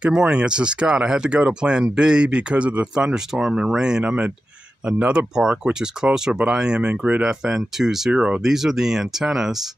Good morning, it's Scott. I had to go to plan B because of the thunderstorm and rain. I'm at another park, which is closer, but I am in grid FN20. These are the antennas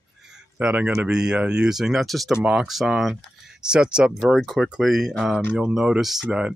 that I'm going to be uh, using. That's just a Moxon. Sets up very quickly. Um, you'll notice that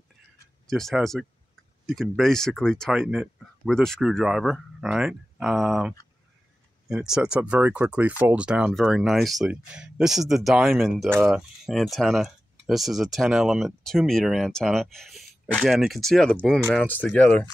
just has a, you can basically tighten it with a screwdriver, right? Um, and it sets up very quickly, folds down very nicely. This is the diamond uh, antenna this is a 10 element 2 meter antenna. Again, you can see how the boom mounts together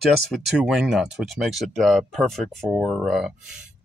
just with two wing nuts, which makes it uh, perfect for uh,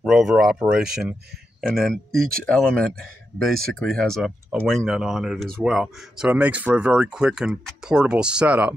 rover operation. And then each element basically has a, a wing nut on it as well. So it makes for a very quick and portable setup.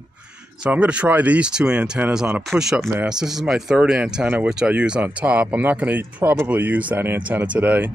So I'm going to try these two antennas on a push-up mast. This is my third antenna, which I use on top. I'm not going to probably use that antenna today.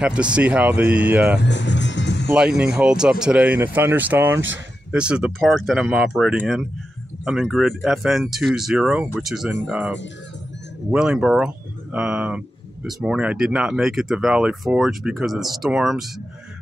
Have to see how the uh, lightning holds up today in the thunderstorms. This is the park that I'm operating in. I'm in grid FN20, which is in uh, Willingboro. Um, this morning I did not make it to Valley Forge because of the storms,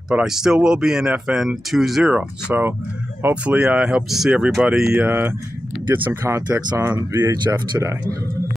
but I still will be in FN20. So hopefully I hope to see everybody uh, get some context on VHF today.